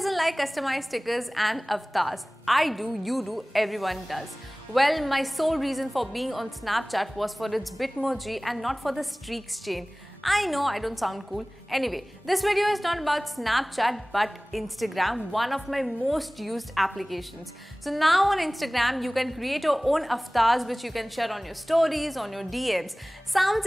doesn't like customized stickers and avatars? I do, you do, everyone does. Well, my sole reason for being on Snapchat was for its Bitmoji and not for the streaks chain. I know I don't sound cool. Anyway, this video is not about Snapchat but Instagram, one of my most used applications. So now on Instagram, you can create your own avatars which you can share on your stories, on your DMs. Sounds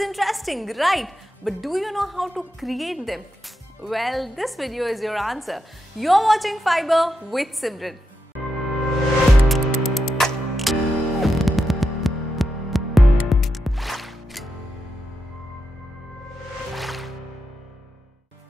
interesting, right? But do you know how to create them? Well, this video is your answer. You're watching Fiiber with Simran.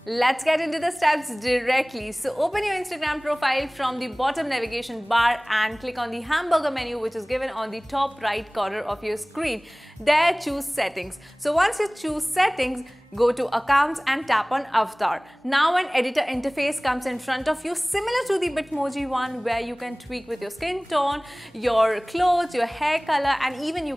Let's get into the steps directly. So open your Instagram profile from the bottom navigation bar and click on the hamburger menu which is given on the top right corner of your screen. There choose settings. So once you choose settings, Go to accounts and tap on avatar. Now an editor interface comes in front of you similar to the Bitmoji one where you can tweak with your skin tone, your clothes, your hair color and even you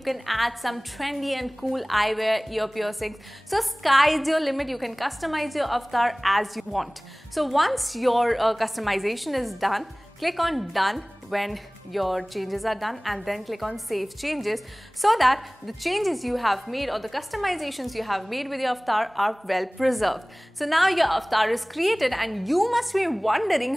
can add some trendy and cool eyewear, ear piercings. So sky is your limit. You can customize your avatar as you want. So once your uh, customization is done, click on done when your changes are done and then click on save changes so that the changes you have made or the customizations you have made with your avatar are well preserved. So now your avatar is created and you must be wondering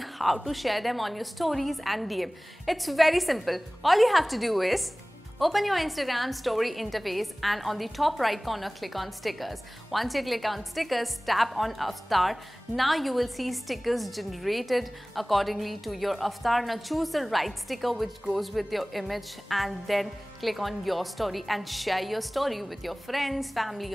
how to share them on your stories and DM. It's very simple. All you have to do is Open your Instagram story interface and on the top right corner click on stickers. Once you click on stickers, tap on avatar. Now you will see stickers generated accordingly to your avatar. Now choose the right sticker which goes with your image and then click on your story and share your story with your friends, family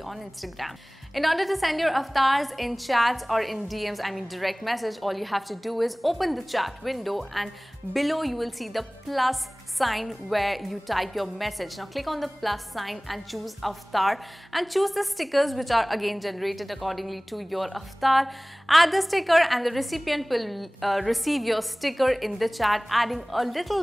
on Instagram. In order to send your avatars in chats or in DMs, I mean direct message, all you have to do is open the chat window and below you will see the plus sign where you type your message. Now click on the plus sign and choose avatar and choose the stickers which are again generated accordingly to your avatar. Add the sticker and the recipient will uh, receive your sticker in the chat adding a little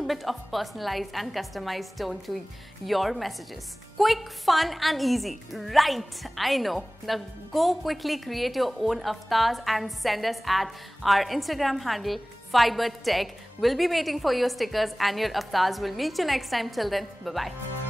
bit of personalized and customized tone to your messages. Quick, fun and easy. Right, I know. Now go quickly create your own avatars and send us at our Instagram handle Fiiber Tech. We'll be waiting for your stickers and your avatars. We'll meet you next time. Till then, bye-bye.